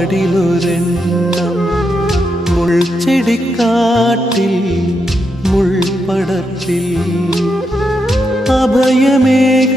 പാടിലൊരെണ്ണം മുൾച്ചെടിക്കാട്ടിൽ മുൾപടത്തിൽ അഭയമേക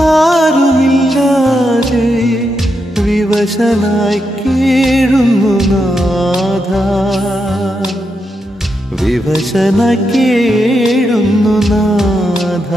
ആരുമില്ലാതെ വിവശനായി കേഴുന്നു നാഥ. വിവശന കേഴുന്നു നാഥ.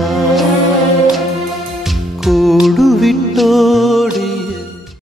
കൂടുവിട്ടോ